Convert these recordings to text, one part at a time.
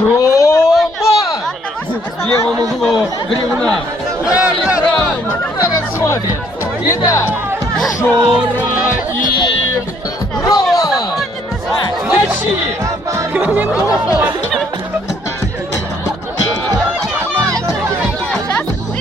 Рома! Левому углу бревна. Правильно. Кто как смотрит. Итак, Жора и Рома! Мячи!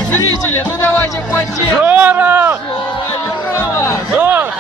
Зрители, ну давайте поддержим. Жора! Жора и Рома! Да!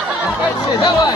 Давай!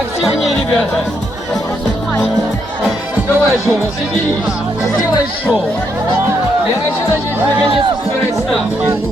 Активнее, ребята! Давай, Жора, соберись! Сделай шоу! Я хочу начать наконец-то собирать ставки.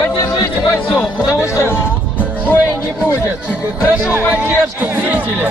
Поддержите бойцов, потому что боя не будет. Прошу поддержку, зрители.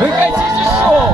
Вы хотите шоу?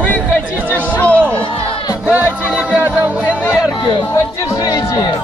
Вы хотите шоу? Дайте ребятам энергию, поддержите.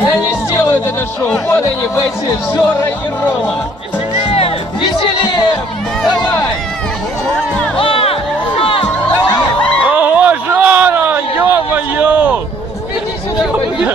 Они сделают это шоу. Вот они, бойцы, Жора и Рома. Веселее! Веселее! Давай! Давай! Ого, Жора! Ё-моё! Иди сюда.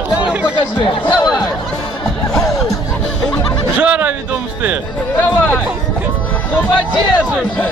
Давай, покажи. Давай! Жора відомсти! Давай! Ну поддержим же!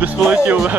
Десь полетів.